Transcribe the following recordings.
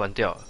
关掉了。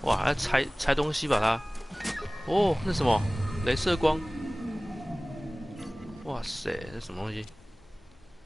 哇，要拆拆东西把它。哦，那什么？镭射光。哇塞，这什么东西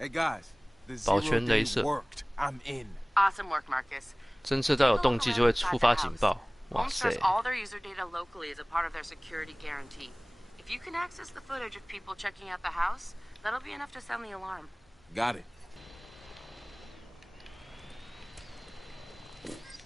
？Hey guys, the 保 zero 全镭射 worked. I'm in. Awesome work, Marcus. 侦测到有动机就会触发警报。哇 Haum 塞 stores！all their user data locally as a part of their security guarantee. If you can access the footage of people checking out the house, that'll be enough to sound the alarm. Got it.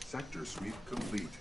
Sector sweep complete.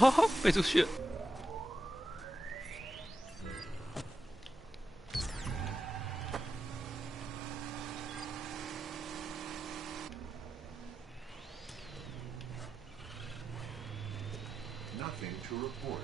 Oh, shit. Nothing to report.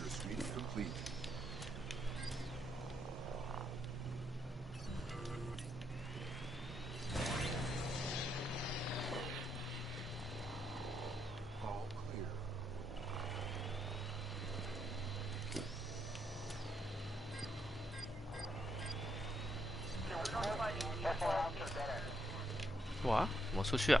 啊，怎么出去啊？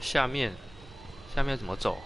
下面，下面怎么走？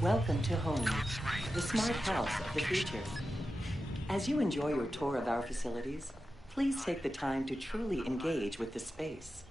welcome to Haum, the smart house of the future. As you enjoy your tour of our facilities, please take the time to truly engage with the space.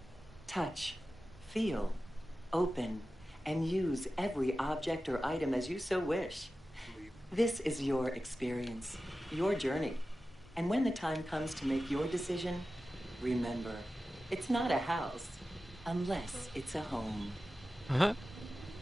Touch, feel, open, and use every object or item as you so wish. This is your experience, your journey. And when the time comes to make your decision, remember, it's not a house unless it's a home. 嗯哼，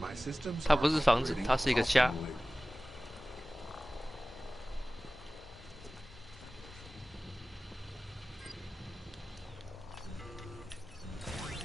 My systems 它 are 不是房子， operating 它是一个家。 optimally.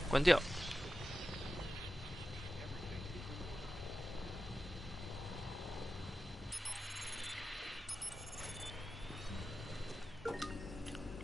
关掉。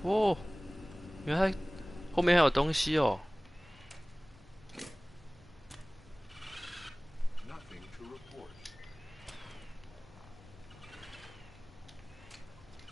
哦，原来后面还有东西哦。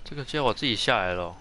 这个就要我自己下来了。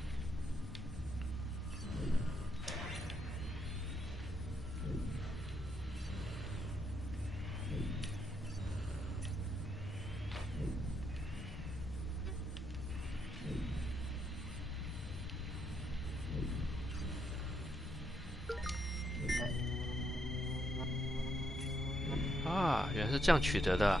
是这样取得的。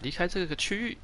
离开这个区域。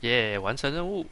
耶完成任务。